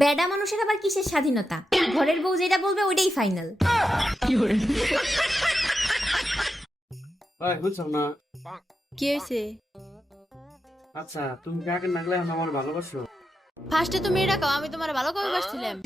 বেডা মানুষের আবার কিসের স্বাধীনতা? ঘরের বউ যেটা বলবে ওইটাই ফাইনাল বুঝছ না? কি হয়েছে? আচ্ছা তুমি কাকে নাগলে আমার ভালোবাসো? ফার্স্টে তুমি এটা কও আমি তোমার ভালো কবে বাসছিলাম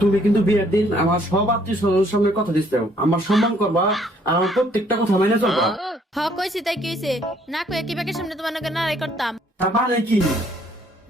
তুমি কিন্তু বিয়ের দিন আমার সব আত্মীয় স্বজনের সামনে কথা দিতে আমার সম্মান করবা আর আমার প্রত্যেকটা কথা মেনে চলবা। হ কইছি তাই কি হয়েছে না কয়ে কি ব্যাকের সামনে তোমার নাকি নারাই করতাম? তার মানে কি?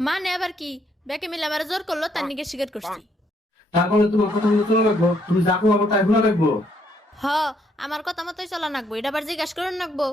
মানে আবার কি? ব্যাকে মিলে আমার জোর করল তার নিকে স্বীকার করছি। তারপরে তোমার কথা মতো চলে রাখব তুমি যা করব তাই ভুলে রাখব হ আমার কথা মতোই চলা নাকবো। এটা আবার জিজ্ঞাসা করে নাকবো?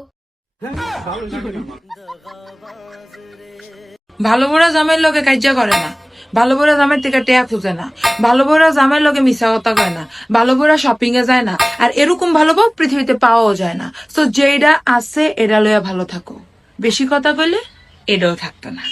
ভালো বড়া জামাইয়ের লগে কাজ্যা করে না। ভালো বড়া জামাই থেকে টেয়া খুঁজে না। ভালো বড়া জামাইয়ের লগে মিশা কথা কয় না। ভালো বড়া শপিং এ যায় না। আর এরকম ভালো বউ পৃথিবীতে পাওয়াও যায় না। তো যেটা আছে এটা লইয়া ভালো থাকো। বেশি কথা কইলে এটাও থাকতো না।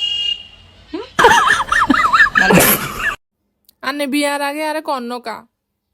আনে বিয়ার আগে আরে কন্যকা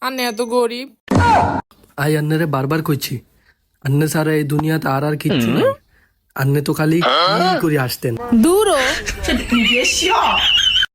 আনে এত গরিব আই আন্নারে বারবার কইছি আন্নে সারা এই দুনিয়াতে আর আর কিচ্ছু নাই। আন্নে তো খালি কি করে আসতেন? দূরও